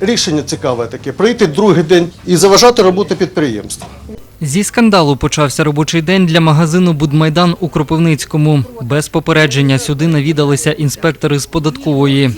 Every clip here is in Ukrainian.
Рішення цікаве таке прийти другий день і заважати роботу підприємства. Зі скандалу почався робочий день для магазину Будмайдан у Кропивницькому. Без попередження сюди навідалися інспектори з податкової.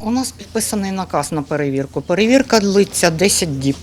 У нас підписаний наказ на перевірку. Перевірка длиться 10 діб.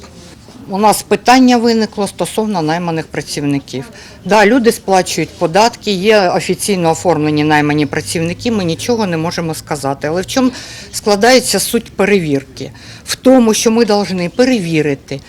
У нас питання виникло стосовно найманих працівників. Да, люди сплачують податки, є офіційно оформлені наймані працівники, ми нічого не можемо сказати. Але в чому складається суть перевірки? В тому, що ми повинні перевірити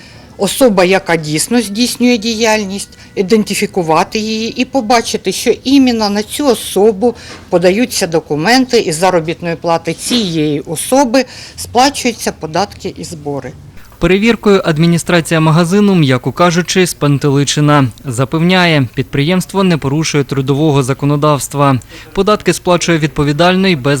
особа, яка дійсно здійснює діяльність, ідентифікувати її і побачити, що іменно на цю особу подаються документи із заробітної плати цієї особи сплачуються податки і збори. Перевіркою адміністрація магазину, м'яко кажучи, спантеличена. Запевняє, підприємство не порушує трудового законодавства. Податки сплачує відповідально і без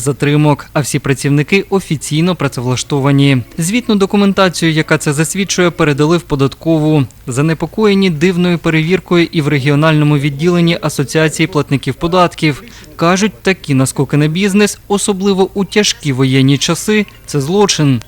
затримок, а всі працівники офіційно працевлаштовані. Звітну документацію, яка це засвідчує, передали в податкову. Занепокоєні дивною перевіркою і в регіональному відділенні Асоціації платників податків. Кажуть, такі наскоки на бізнес, особливо у тяжкі воєнні часи, це злочин.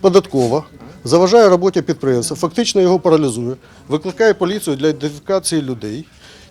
Податкова заважає роботі підприємства, фактично його паралізує, викликає поліцію для ідентифікації людей.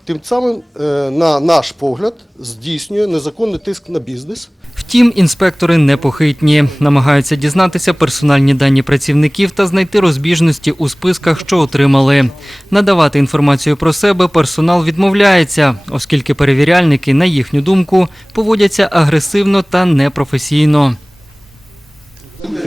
Тим самим, е, на наш погляд, здійснює незаконний тиск на бізнес. Втім, інспектори непохитні, намагаються дізнатися персональні дані працівників та знайти розбіжності у списках, що отримали. Надавати інформацію про себе персонал відмовляється, оскільки перевіряльники, на їхню думку, поводяться агресивно та непрофесійно.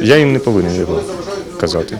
Я їм не повинен його казати.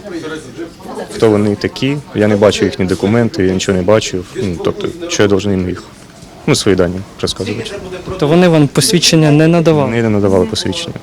Хто вони такі, я не бачу їхні документи, я нічого не бачив. Ну, тобто, що я повинен їм їх ну, свої дані розказувати. То вони вам посвідчення не надавали. Вони не надавали посвідчення.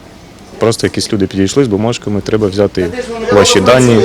Просто якісь люди підійшли з бумажками, треба взяти ваші дані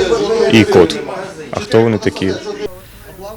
і код. А хто вони такі?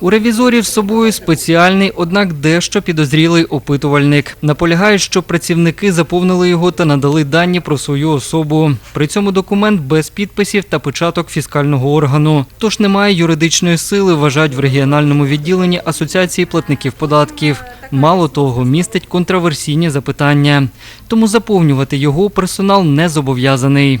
У ревізорів з собою спеціальний, однак дещо підозрілий опитувальник. Наполягають, що працівники заповнили його та надали дані про свою особу. При цьому документ без підписів та печаток фіскального органу. Тож немає юридичної сили, вважають в регіональному відділенні Асоціації платників податків. Мало того, містить контроверсійні запитання. Тому заповнювати його персонал не зобов'язаний.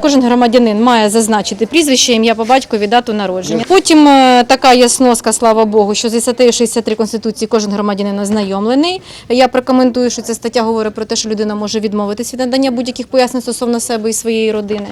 Кожен громадянин має зазначити прізвище, ім'я по батькові, дату народження. Потім е, така є сноска, слава Богу, що зі статтею 63 Конституції кожен громадянин ознайомлений. Я прокоментую, що ця стаття говорить про те, що людина може відмовитися від надання будь-яких пояснень стосовно себе і своєї родини.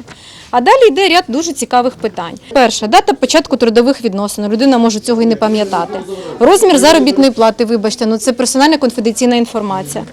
А далі йде ряд дуже цікавих питань. Перше, дата початку трудових відносин. Людина може цього і не пам'ятати. Розмір заробітної плати, вибачте, ну це персональна конфіденційна інформація.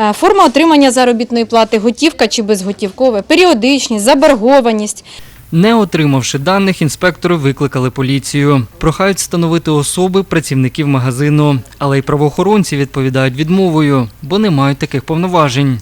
Е, Форма отримання заробітної плати, готівка чи безготівкове, періодичність, заборгованість. Не отримавши даних, інспектори викликали поліцію. Прохають встановити особи працівників магазину, але й правоохоронці відповідають відмовою, бо не мають таких повноважень.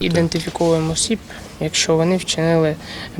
ідентифіковуємо осіб, якщо вони вчинили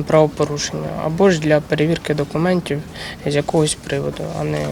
правопорушення, або ж для перевірки документів з якогось приводу, а не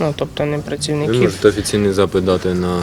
ну, тобто не Ви працівників. можете офіційний запит дати на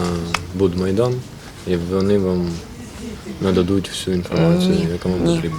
Будмайдан, і вони вам нададуть всю інформацію, яка вам потрібна.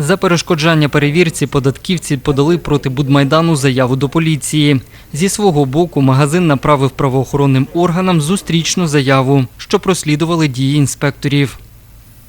За перешкоджання перевірці податківці подали проти Будмайдану заяву до поліції. Зі свого боку магазин направив правоохоронним органам зустрічну заяву, що прослідували дії інспекторів.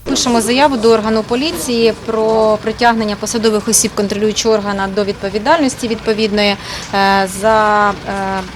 Пишемо заяву до органу поліції про притягнення посадових осіб контролюючого органа до відповідальності відповідної е, за е,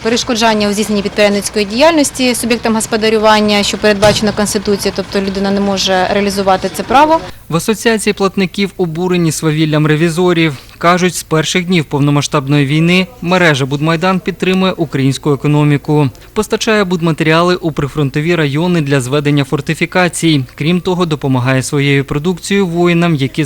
перешкоджання у здійсненні підприємницької діяльності суб'єктам господарювання, що передбачено Конституцією, тобто людина не може реалізувати це право. В асоціації платників обурені свавіллям ревізорів. Кажуть, з перших днів повномасштабної війни мережа Будмайдан підтримує українську економіку, постачає будматеріали у прифронтові райони для зведення фортифікацій. Крім того, допомагає своєю продукцією воїнам, які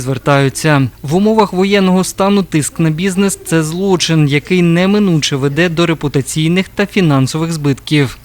звертаються. В умовах воєнного стану тиск на бізнес це злочин, який неминуче веде до репутаційних та фінансових збитків.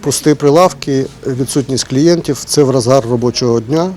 Пусті прилавки, відсутність клієнтів це в розгар робочого дня.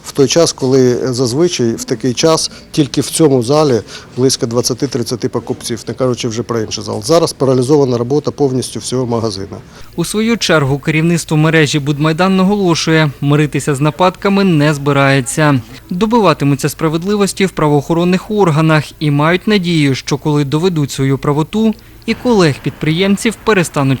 В той час, коли зазвичай в такий час тільки в цьому залі близько 20-30 покупців, не кажучи вже про інший зал. Зараз паралізована робота повністю всього магазину. У свою чергу керівництво мережі Будмайдан наголошує, миритися з нападками не збирається. Добиватимуться справедливості в правоохоронних органах і мають надію, що коли доведуть свою правоту, і колег-підприємців перестануть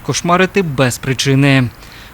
кошмарити без причини.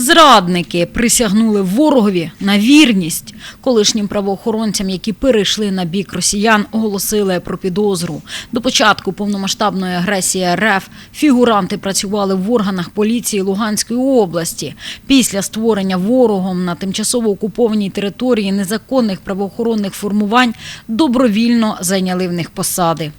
Зрадники присягнули ворогові на вірність. Колишнім правоохоронцям, які перейшли на бік росіян, оголосили про підозру. До початку повномасштабної агресії РФ фігуранти працювали в органах поліції Луганської області. Після створення ворогом на тимчасово окупованій території незаконних правоохоронних формувань добровільно зайняли в них посади.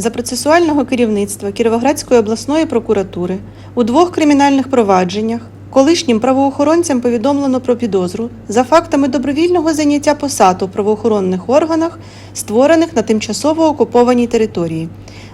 За процесуального керівництва Кіровоградської обласної прокуратури у двох кримінальних провадженнях колишнім правоохоронцям повідомлено про підозру за фактами добровільного заняття посад у правоохоронних органах, створених на тимчасово окупованій території.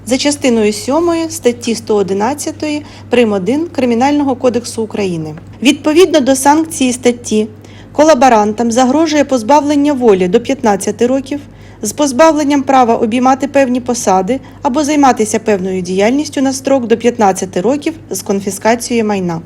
За частиною 7 статті 111 прим. 1 Кримінального кодексу України. Відповідно до санкції статті, колаборантам загрожує позбавлення волі до 15 років з позбавленням права обіймати певні посади або займатися певною діяльністю на строк до 15 років з конфіскацією майна.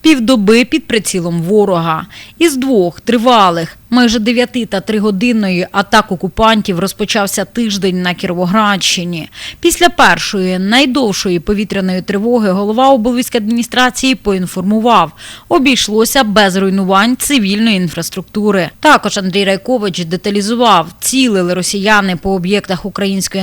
Півдоби під прицілом ворога. Із двох тривалих, майже 9 та 3 годинної атак окупантів розпочався тиждень на Кіровоградщині. Після першої, найдовшої повітряної тривоги голова облвійськадміністрації поінформував, обійшлося без руйнувань цивільної інфраструктури. Також Андрій Райкович деталізував, цілили росіяни по об'єктах української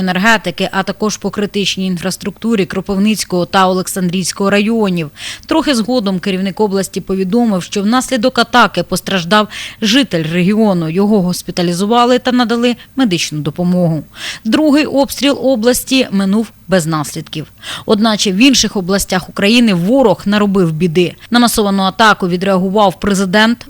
енергетики, а також по критичній інфраструктурі Кропивницького та Олександрійського районів. Трохи згодом керівник області повідомив, що внаслідок атаки постраждав житель регіону. Його госпіталізували та надали медичну допомогу. Другий обстріл області минув без наслідків. Одначе в інших областях України ворог наробив біди. На масовану атаку відреагував президент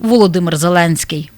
Володимир Зеленський.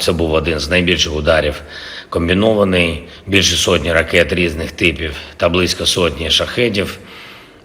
Це був один з найбільших ударів. Комбінований більше сотні ракет різних типів та близько сотні шахедів.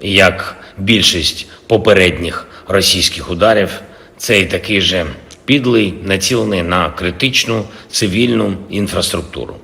Як більшість попередніх російських ударів, цей такий же підлий, націлений на критичну цивільну інфраструктуру.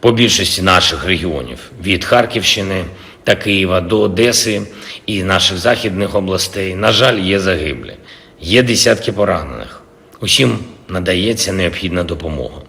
По більшості наших регіонів від Харківщини та Києва до Одеси і наших західних областей, на жаль, є загиблі, є десятки поранених. Усім надається необхідна допомога.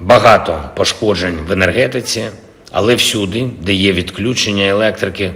Багато пошкоджень в енергетиці, але всюди, де є відключення електрики,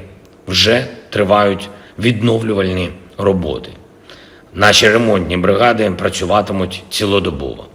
вже тривають відновлювальні роботи. Наші ремонтні бригади працюватимуть цілодобово.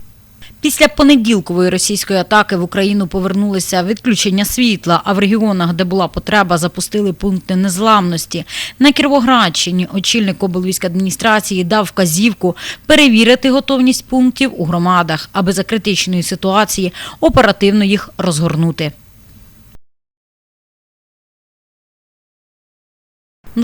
Після понеділкової російської атаки в Україну повернулися відключення світла, а в регіонах, де була потреба, запустили пункти незламності. На Кіровоградщині очільник облвійськадміністрації дав вказівку перевірити готовність пунктів у громадах, аби за критичної ситуації оперативно їх розгорнути.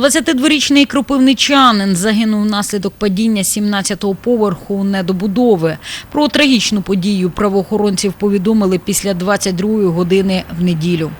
22-річний кропивничанин загинув внаслідок падіння 17-го поверху недобудови. Про трагічну подію правоохоронців повідомили після 22-ї години в неділю.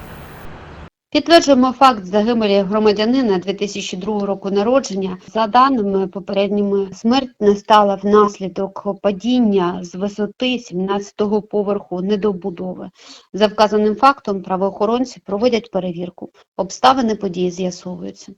Підтверджуємо факт загибелі громадянина 2002 року народження. За даними попередніми, смерть настала внаслідок падіння з висоти 17-го поверху недобудови. За вказаним фактом правоохоронці проводять перевірку. Обставини події з'ясовуються.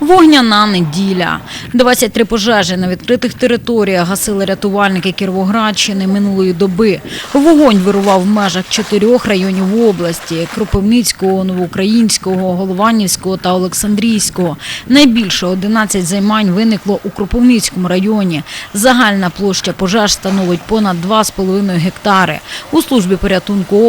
Вогняна неділя. 23 пожежі на відкритих територіях гасили рятувальники Кіровоградщини минулої доби. Вогонь вирував в межах чотирьох районів області – Кропивницького, Новоукраїнського, Голованівського та Олександрійського. Найбільше 11 займань виникло у Кропивницькому районі. Загальна площа пожеж становить понад 2,5 гектари. У службі порятунку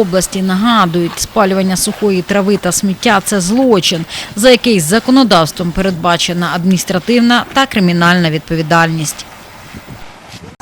області нагадують, спалювання сухої трави та сміття – це злочин, за який законодавством передбачена адміністративна та кримінальна відповідальність.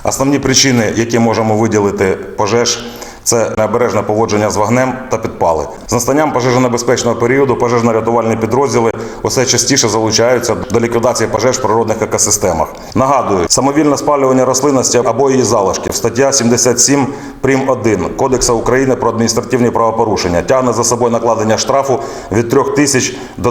Основні причини, які можемо виділити пожеж, це необережне поводження з вогнем та підпали. З настанням пожежонебезпечного періоду пожежно-рятувальні підрозділи усе частіше залучаються до ліквідації пожеж в природних екосистемах. Нагадую, самовільне спалювання рослинності або її залишків, стаття 77 прим. 1 Кодексу України про адміністративні правопорушення тягне за собою накладення штрафу від 3 тисяч до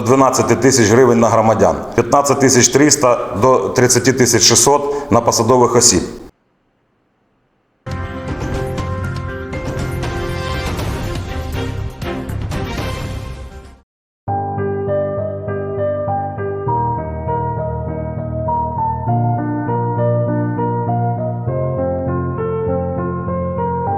12 тисяч гривень на громадян, 15 тисяч 300 до 30 тисяч 600 на посадових осіб.